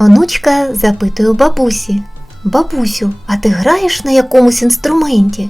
Онучка запитує у бабусі. Бабусю, а ти граєш на якомусь інструменті?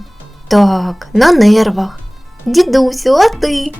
Так, на нервах. Дідусю, а ти?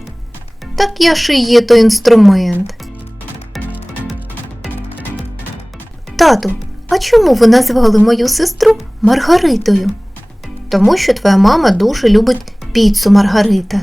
Так я ж і є той інструмент. Тату, а чому ви назвали мою сестру Маргаритою? Тому що твоя мама дуже любить піцу Маргарита.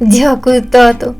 Дякую, тату.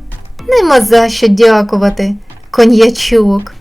Нема за що дякувати. Коньячок.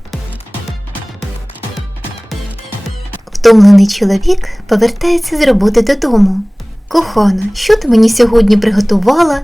Втомлений чоловік повертається з роботи додому. Кохана, що ти мені сьогодні приготувала?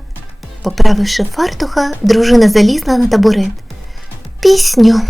Поправивши фартуха, дружина залізла на табурет. Пісню.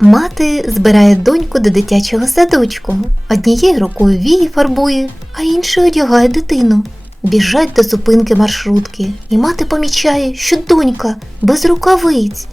Мати збирає доньку до дитячого садочку. Однією рукою вії фарбує, а іншою одягає дитину. Біжать до зупинки маршрутки, і мати помічає, що донька без рукавиць.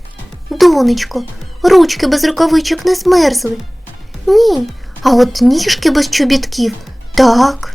Донечко, ручки без рукавичок не змерзли. Ні, а от ніжки без чобітків так.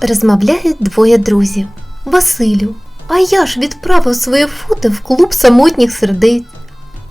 Розмовляють двоє друзів. Василю, а я ж відправив своє фото в клуб самотніх сердець.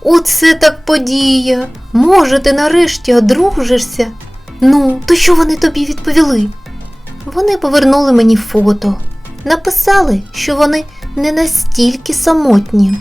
Оце так подія. Може, ти нарешті одружишся? Ну, то що вони тобі відповіли? Вони повернули мені фото. Написали, що вони не настільки самотні.